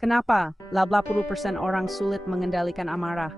Kenapa 80% orang sulit mengendalikan amarah?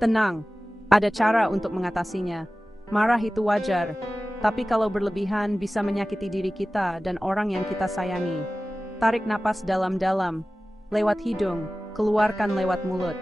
Tenang, ada cara untuk mengatasinya. Marah itu wajar, tapi kalau berlebihan bisa menyakiti diri kita dan orang yang kita sayangi. Tarik napas dalam-dalam, lewat hidung, keluarkan lewat mulut.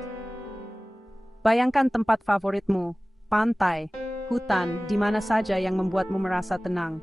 Bayangkan tempat favoritmu, pantai, hutan, di mana saja yang membuatmu merasa tenang.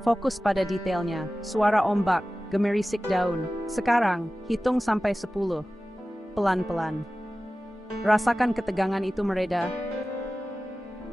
Fokus pada detailnya, suara ombak, gemerisik daun. Sekarang, hitung sampai 10. Pelan-pelan. Rasakan ketegangan itu mereda.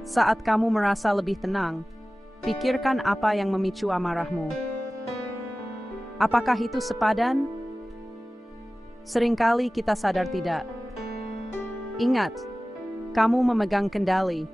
Saat kamu merasa lebih tenang, pikirkan apa yang memicu amarahmu. Apakah itu sepadan? Seringkali kita sadar tidak. Ingat, kamu memegang kendali.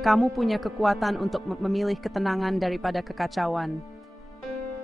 Kamu punya kekuatan untuk memilih ketenangan daripada kekacauan.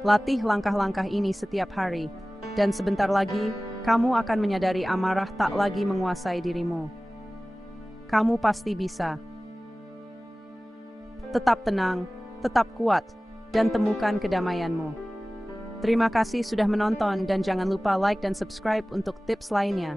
Latih langkah-langkah ini setiap hari, dan sebentar lagi kamu akan menyadari amarah tak lagi menguasai dirimu. Kamu pasti bisa. Tetap tenang, tetap kuat, dan temukan kedamaianmu. Terima kasih sudah menonton dan jangan lupa like dan subscribe untuk tips lainnya.